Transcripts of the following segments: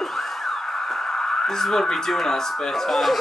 this is what we do in our spare time.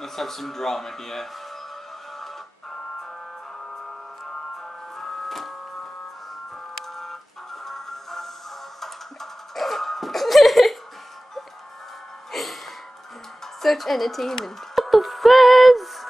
Let's have some drama here. Such entertainment. Fizz! The fizz!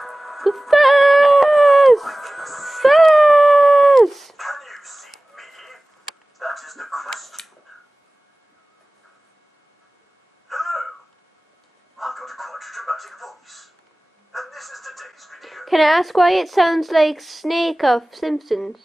Can I ask why it sounds like Snake of Simpsons?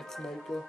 It's Michael.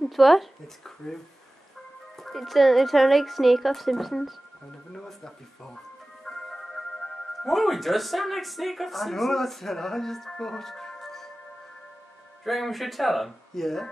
It's what? It's Crewe. It's a, it sounds like Snake of Simpsons. I never noticed that before. Oh, he does sound like Snake of Simpsons. I Simpsons. know, that's what I just thought. Do you reckon we should tell him? Yeah.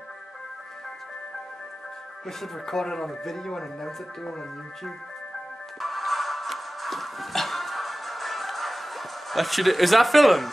We should record it on a video and announce it to him on YouTube. That should. Is that film?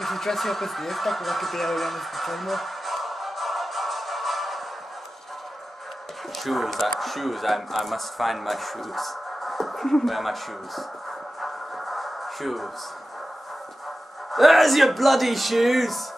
If you dress you up as the X-Pac, like a Ariana as the Fillmore. Shoes. I, shoes. I, I must find my shoes. Where are my shoes? Shoes. There's your bloody shoes!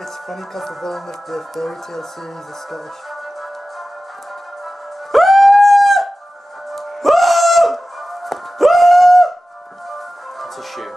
It's funny because the villain of the fairy tale series is Scottish. It's a shoe.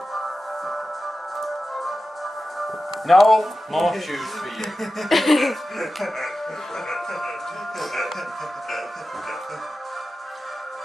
No more shoes for you.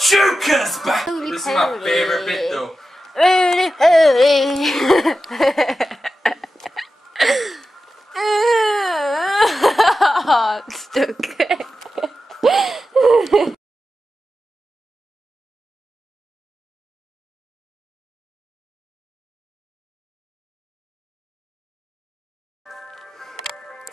Shookers back! Holy This is my favourite bit though. Holy.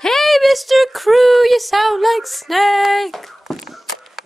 Hey, Mr. Crewe, you sound like Snake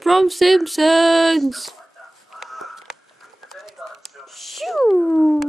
from Simpsons. Shoo.